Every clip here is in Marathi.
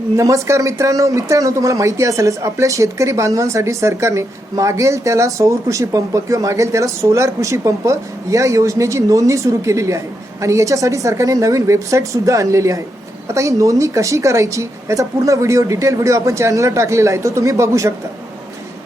नमस्कार मित्रांनो. मित्रांनो तुम्हाला माहिती असेलच आपल्या शेतकरी बांधवांसाठी सरकारने मागेल त्याला सौर कृषी पंप किंवा मागेल त्याला सोलार कृषी पंप या योजनेची नोंदणी सुरू केलेली आहे. आणि याच्यासाठी सरकारने नवीन वेबसाईट सुद्धा आणलेली आहे. आता ही नोंदणी कशी करायची याचा पूर्ण व्हिडिओ डिटेल व्हिडिओ आपण चॅनलला टाकलेला आहे तो तुम्ही बघू शकता.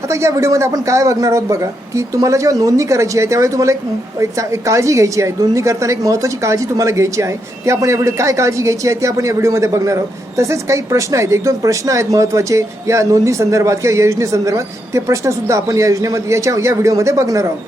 आता या व्हिडिओमध्ये आपण काय बघणार आहोत बघा की तुम्हाला जेव्हा नोंदणी करायची आहे त्यावेळी तुम्हाला एक एक चा- काळजी घ्यायची आहे. नोंदणी करताना एक महत्त्वाची काळजी तुम्हाला घ्यायची आहे. ती आपण या व्हिडिओ काय काळजी घ्यायची आहे ती आपण या व्हिडिओमध्ये बघणार आहोत. तसेच काही प्रश्न आहेत एक दोन प्रश्न आहेत महत्त्वाचे या नोंदणी संदर्भात किंवा योजनेसंदर्भात ते प्रश्नसुद्धा आपण या योजनेमध्ये याच्या या व्हिडिओमध्ये बघणार आहोत.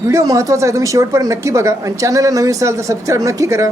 व्हिडिओ महत्त्वाचा आहे तुम्ही शेवटपर्यंत नक्की बघा. आणि चॅनलला नवीन असाल तर सबस्क्राईब नक्की करा.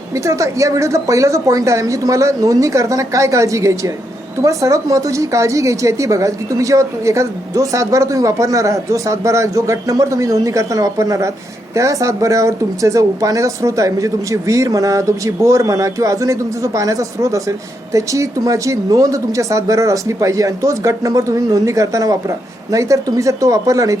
मित्र आता या व्हिडिओतला पहिला जो पॉईंट आहे म्हणजे तुम्हाला नोंदणी करताना काय काळजी घ्यायची आहे? तुम्हाला सर्वात महत्त्वाची काळजी घ्यायची आहे ती बघा की तुम्ही जेव्हा एखादा जो सातबारा तुम्ही वापरणार आहात जो सातबारा जो गट नंबर तुम्ही नोंदणी करताना वापरणार आहात त्या सातबाऱ्यावर तुमचं जो पाण्याचा स्रोत आहे म्हणजे तुमची विहीर म्हणा तुमची बोर म्हणा किंवा अजूनही तुमचा जो पाण्याचा स्रोत असेल त्याची तुमची नोंद तुमच्या सातबाऱ्यावर असली पाहिजे आणि तोच गट नंबर तुम्ही नोंदणी करताना वापरा. नाहीतर तुम्ही जर तो वापरला नाही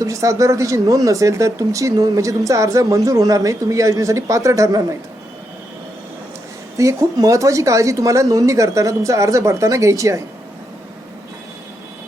तुमच्या सातबाऱ्यावर त्याची नोंद नसेल तर तुमची नोंद म्हणजे तुमचा अर्ज मंजूर होणार नाही तुम्ही या योजनेसाठी पात्र ठरणार नाहीत. तर ही खूप महत्त्वाची काळजी तुम्हाला नोंदणी करताना तुमचा अर्ज भरताना घ्यायची आहे.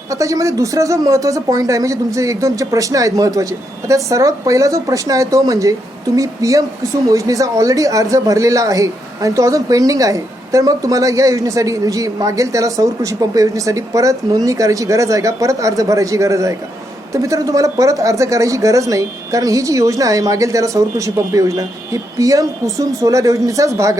आता त्याच्यामध्ये दुसरा जो महत्त्वाचा पॉईंट आहे म्हणजे तुमचे एक दोन जे प्रश्न आहेत महत्त्वाचे आता सर्वात पहिला जो प्रश्न आहे तो म्हणजे तुम्ही पी एम कुसुम योजनेचा ऑलरेडी अर्ज भरलेला आहे आणि तो अजून पेंडिंग आहे तर मग तुम्हाला या योजनेसाठी म्हणजे मागेल त्याला सौर कृषी पंप योजनेसाठी परत नोंदणी करायची गरज आहे का? परत अर्ज भरायची गरज आहे का? तर मित्रांनो तुम्हाला परत अर्ज करायची गरज नाही कारण ही जी योजना आहे मागेल त्याला सौर कृषी पंप योजना ही पी एम कुसुम सोलर योजनेचाच भाग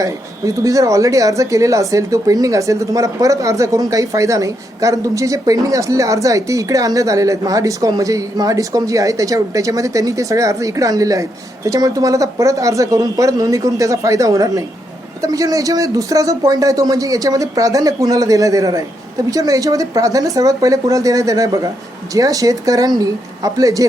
आहे. म्हणजे तुम्ही जर ऑलरेडी अर्ज केलेला असेल तो पेंडिंग असेल तर तुम्हाला परत अर्ज करून काही फायदा नाही कारण तुमचे जे पेंडिंग असलेले अर्ज आहेत ते इकडे आणण्यात आलेले आहेत. महाडिस्कॉम म्हणजे महाडिस्कॉम जी आहे त्याच्या त्याच्यामध्ये त्यांनी ते सगळे अर्ज इकडे आणलेले आहेत. त्याच्यामुळे तुम्हाला आता परत अर्ज करून परत नोंदणी करून त्याचा फायदा होणार नाही. आता म्हणजे याच्यामध्ये दुसरा जो पॉईंट आहे तो म्हणजे याच्यामध्ये प्राधान्य कुणाला देण्यात येणार आहे? तर मित्रांनो याच्यामध्ये प्राधान्य सर्वात पहिले कुणाला देण्यात येणार बघा. ज्या शेतकऱ्यांनी आपले जे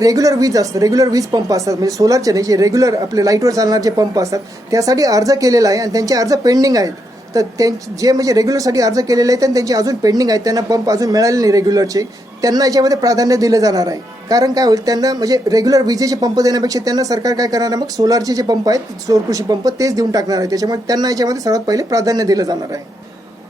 रेग्युलर वीज असतं रेग्युलर वीज पंप असतात म्हणजे सोलारचे नाही जे रेग्युलर आपले लाईटवर चालणारे जे पंप असतात त्यासाठी अर्ज केलेला आहे आणि त्यांचे अर्ज पेंडिंग आहेत. तर त्यांचे जे म्हणजे रेग्युलरसाठी अर्ज केलेले आहेत आणि त्यांचे अजून पेंडिंग आहेत त्यांना पंप अजून मिळाले नाही रेग्युलरचे त्यांना याच्यामध्ये प्राधान्य दिलं जाणार आहे. कारण काय होईल त्यांना म्हणजे रेग्युलर विजेचे पंप देण्यापेक्षा त्यांना सरकार काय करणार आहे मग सोलारचे जे पंप आहेत सौर कृषी पंप तेच देऊन टाकणार आहे. त्याच्यामुळे त्यांना याच्यामध्ये सर्वात पहिले प्राधान्य दिलं जाणार आहे.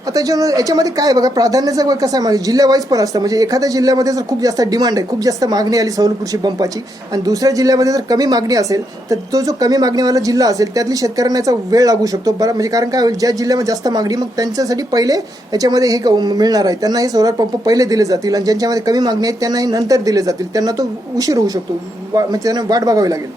आता याच्यामध्ये काय आहे बघा प्राधान्याचं वय कसं आहे म्हणजे जिल्ह्यावाईज पण असतं. म्हणजे एखाद्या जिल्ह्यामध्ये जर खूप जास्त डिमांड आहे खूप जास्त मागणी आली सौर कृषी पंपाची आणि दुसऱ्या जिल्ह्यामध्ये जर कमी मागणी असेल तर तो जो कमी मागणीवाला जिल्हा असेल त्यातली शेतकऱ्यांना याचा वेळ लागू शकतो. बरं म्हणजे कारण काय होईल ज्या जिल्ह्यामध्ये जास्त मागणी मग त्यांच्यासाठी पहिले याच्यामध्ये हे क- मिळणार आहे. त्यांना हे सोलार पंप पहिले दिले जातील आणि ज्यांच्यामध्ये कमी मागणी आहे त्यांना हे नंतर दिले जातील. त्यांना तो उशीर होऊ शकतो. वा- म्हणजे त्यांना वाट बघावी लागेल.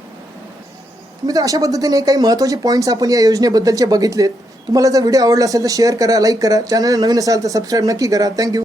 मित्र अशा पद्धतीने काही महत्त्वाचे पॉईंट्स आपण या योजनेबद्दलचे बघितलेत. तुम्हाला जर व्हिडिओ आवडला असेल तर शेअर करा लाईक करा. चॅनल नवीन असाल तर सबस्क्राईब नक्की करा. थँक्यू